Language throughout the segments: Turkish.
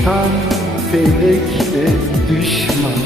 Şeytan felekte düşman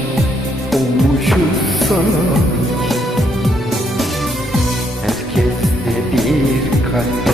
olmuşuz sana. Herkeste bir kalp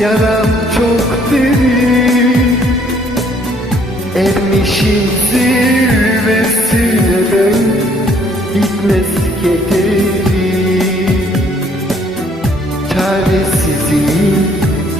Yaram çok derin. Ermişim zirvesine ben Bitmez kederim Çaresizliğin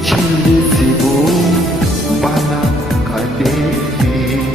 çilesi bu Bana kaderim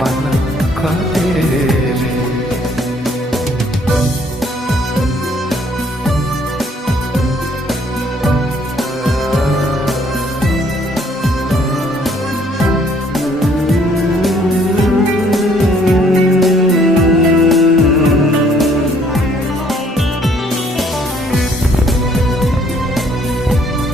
Bana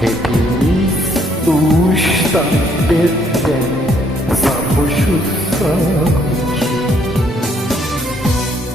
Hepimiz doğuştan bedden sarhoşuz. Sanki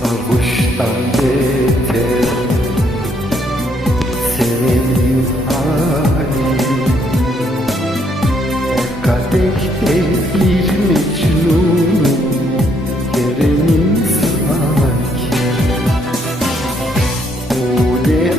Sarhoştan bedden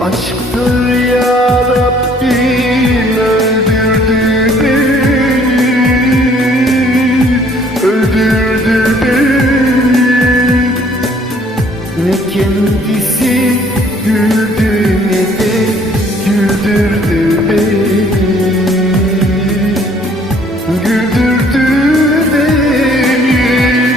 aşktır ya Rabbim. öldür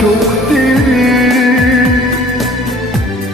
çok derin.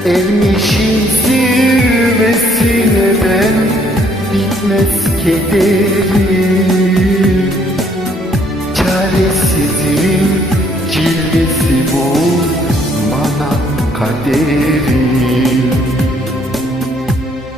Ermişim zirvesine ben Bitmez kederim. Çaresizim cilvesi bana kaderim.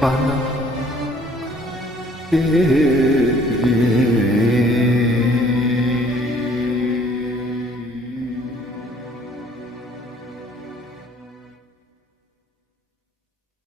Bana kaderim